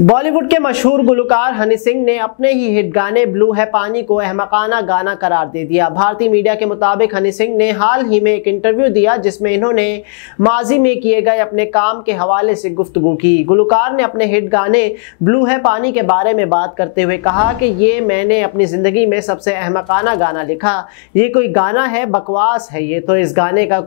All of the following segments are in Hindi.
बॉलीवुड के मशहूर गुलकार हनी सिंह ने अपने ही हिट गाने ब्लू है, पानी को अहमकाना गाना करार दे दिया। भारतीय मीडिया के मुताबिक हनी सिंह ने हाल ही में एक इंटरव्यू दिया, जिसमें इन्होंने माजी में किए गए अपने काम के हवाले से गुफ्तगू की। गुलकार ने अपने हिट गाने ब्लू है, पानी के बारे में बात करते हुए कहा कि ये मैंने अपनी ज़िंदगी में सबसे अहमकाना गाना लिखा। ये कोई गाना है, बकवास है ये तो इस गाने का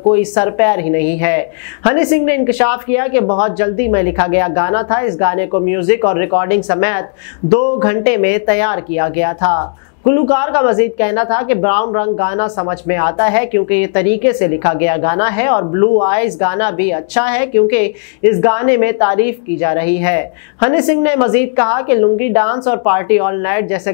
कोई सर पैर ही नहीं है। हनी सिंह ने इंकशाफ किया कि बहुत जल्दी में लिखा गया गाना था, इस गाने को म्यूज़िक म्यूज़िक और रिकॉर्डिंग समेत दो घंटे में तैयार किया गया था। गुलकार का मजीद कहना था कि ब्राउन रंग गाना समझ में आता है, क्योंकि ये तरीके से लिखा गया गाना है और ब्लू आइज़ गाना भी अच्छा है, क्योंकि इस गाने में तारीफ़ की जा रही है। हनी सिंह ने मजीद कहा कि लुंगी डांस और पार्टी ऑल नाइट जैसे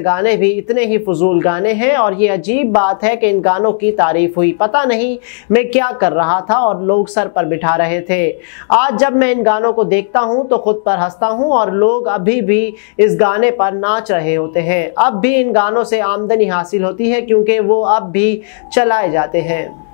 गाने भी इतने ही फजूल गाने हैं और ये अजीब बात है कि इन गानों की तारीफ़ हुई। पता नहीं मैं क्या कर रहा था और लोग सर पर बिठा रहे थे। आज जब मैं इन गानों को देखता हूँ तो खुद पर हंसता हूँ और लोग अभी भी इस गाने पर नाच रहे होते हैं। अब भी इन गानों से आमदनी हासिल होती है क्योंकि वो अब भी चलाए जाते हैं।